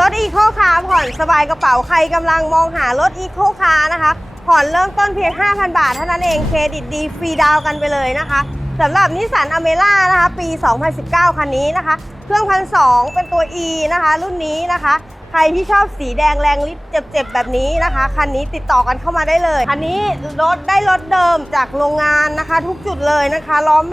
รถอีโคคาร์ผ่อนสบายกระเป๋าใครกำลังมองหารถอีโคคาร์นะคะ ผ่อนเริ่มต้นเพียง 5,000 บาทเท่านั้นเองเครดิตดีฟรีดาวกันไปเลยนะคะสำหรับนิสสันอเมร่านะคะ ปี 2019 คันนี้นะคะ เครื่องพันสองเป็นตัว E นะคะ รุ่นนี้นะคะ ใครที่ชอบสีแดงแรงลิตเจ็บๆ แบบนี้นะคะ คันนี้ติดต่อกันเข้ามาได้เลยคันนี้รถได้รถเดิมจากโรงงานนะคะ ทุกจุดเลยนะคะ ล้อมแ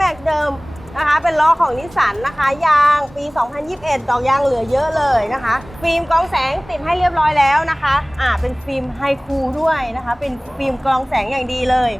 ม็กเดิม นะคะ เป็นล้อของนิสสันนะคะ ยางปี 2021 ดอกยางเหลือเยอะเลยนะคะ ฟิล์มกรองแสงติดให้เรียบร้อยแล้วนะคะ อ่า เป็นฟิล์มไฮคูด้วยนะคะ เป็นฟิล์มกรองแสงอย่างดีเลย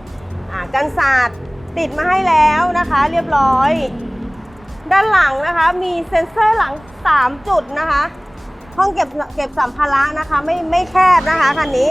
อ่า กันศาสตร์ติดมาให้แล้วนะคะ เรียบร้อย ด้านหลังนะคะ มีเซ็นเซอร์หลัง 3 จุดนะคะ ห้องเก็บเก็บสัมภาระนะคะ ไม่ไม่แคบนะคะคันนี้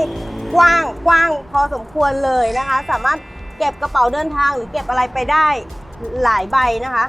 กว้างกว้างพอสมควรเลยนะคะ สามารถเก็บกระเป๋าเดินทางหรือเก็บอะไรไปได้ หลายใบนะคะ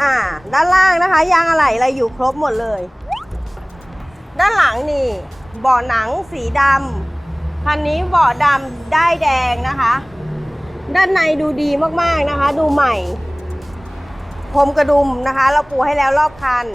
อ่า ด้านล่างนะคะ ยางอะไหล่อะไรอยู่ครบหมดเลย ด้านหลังนี่เบาะหนังสีดำคันนี้เบาะดำได้แดงนะคะ ด้านในดูดีมากๆนะคะ ดูใหม่พรมกระดุมนะคะ เราปูให้แล้วรอบคัน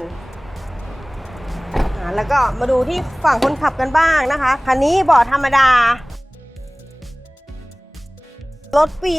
แล้วก็มาดูที่ฝั่งคนขับกันบ้างนะคะ คันนี้เบาะธรรมดา รถปี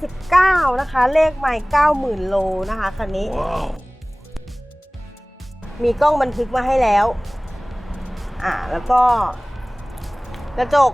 2019 นะคะ เลขใหม่ 90,000 โลนะคะคันนี้มีกล้องบันทึกมาให้แล้ว อ่า แล้วก็กระจก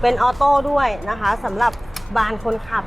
เป็นออโต้ด้วยนะคะสำหรับบานคนขับ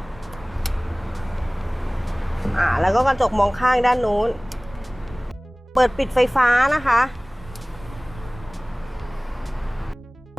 อ่า แล้วก็กระจกมองข้างด้านนู้น เปิดปิดไฟฟ้านะคะ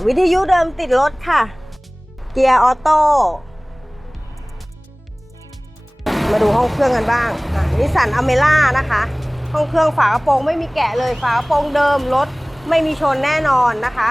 วิทยุเดิมติดรถค่ะ เกียร์ออโต้ มาดูห้องเครื่องกันบ้างนิสสันอเมร่านะคะ ห้องเครื่องฝากระโปรงไม่มีแกะเลย ฝากระโปรงเดิมรถไม่มีชนแน่นอนนะคะ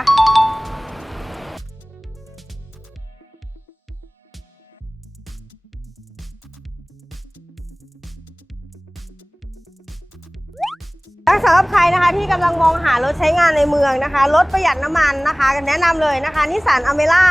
และสำหรับใครนะคะที่กำลังมองหารถใช้งานในเมืองนะคะ รถประหยัดน้ำมันนะคะ แนะนำเลยนะคะนิสสันอเมร่า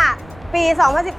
ปี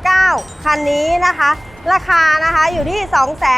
2019 คันนี้นะคะ ราคานะคะอยู่ที่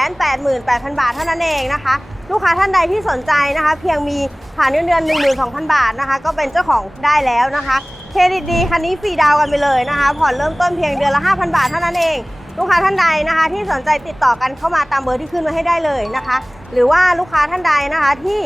288,000 บาทเท่านั้นเองนะคะ ลูกค้าท่านใดที่สนใจนะคะ เพียงมีผ่านเงินเดือน 12,000 บาทนะคะ ก็เป็นเจ้าของได้แล้วนะคะเครดิตดีคันนี้ฟรีดาวกันไปเลยนะคะ ผ่อนเริ่มต้นเพียงเดือนละ 5,000 บาทเท่านั้นเอง ลูกค้าท่านใดนะคะ ที่สนใจติดต่อกันเข้ามาตามเบอร์ที่ขึ้นมาให้ได้เลยนะคะ หรือว่าลูกค้าท่านใดนะคะที่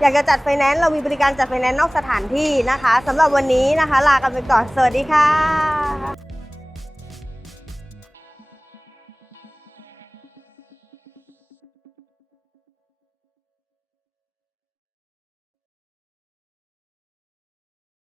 อยากจะจัดไฟแนนซ์เรามีบริการจัดไฟแนนซ์นอกสถานที่นะคะสำหรับวันนี้นะคะ ลากันไปก่อน สวัสดีค่ะ